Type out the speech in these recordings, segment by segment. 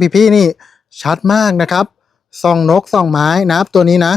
พี่พี่นี่ชัดมากนะครับส่องนกส่องไม้นะครับตัวนี้นะ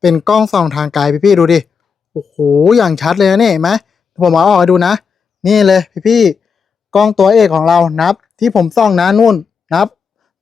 เป็นกล้องส่องทางไกลพี่พี่ดูดิโอ้โหอย่างชัดเลยนะเนี่ยเห็นไหมผมเอาออกมาดูนะ นี่เลยพี่พี่กล้องตัวเอกของเรานะครับ ที่ผมส่องนะนู่นนะครับ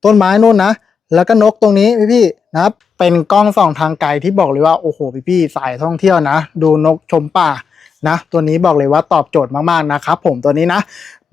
ต้นไม้นู่นนะ แล้วก็นกตรงนี้พี่พี่นะครับ เป็นกล้องส่องทางไกลที่บอกเลยว่าโอ้โหพี่พี่สายท่องเที่ยวนะ ดูนกชมป่านะ ตัวนี้บอกเลยว่าตอบโจทย์มากๆนะครับ ผมตัวนี้นะ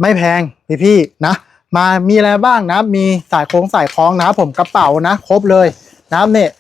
ไม่แพงพี่พี่นะ มามีอะไรบ้างนะมีสายโค้งสายคล้องนะผมกระเป๋านะ ครบเลยนะครับเนี่ย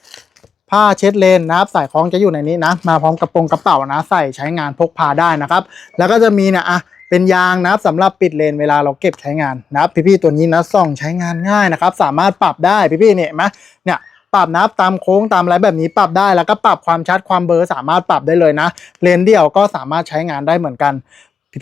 ผ้าเช็ดเลนนะครับสายคล้องจะอยู่ในนี้นะ มาพร้อมกระโปรงกระเป๋านะ ใส่ใช้งานพกพาได้นะครับ แล้วก็จะมีเนี่ยอะเป็นยางนะครับสำหรับปิดเลนเวลาเราเก็บใช้งานนะครับพี่ๆตัวนี้นะส่องใช้งานง่ายนะครับ สามารถปรับได้พี่ๆเนี่ยเห็นไหมเนี่ยปรับนะครับตามโค้งตามอะไรแบบนี้ปรับได้แล้วก็ปรับความชัดความเบลอร์สามารถปรับได้เลยนะ เลนเดี่ยวก็สามารถใช้งานได้เหมือนกัน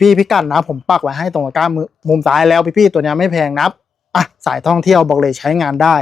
พี่ๆพิกัดนะผมปักไว้ให้ตรงกลางมือมุมซ้ายแล้วพี่ๆตัวนี้ไม่แพงนับอะสายท่องเที่ยวบอกเลยใช้งานได้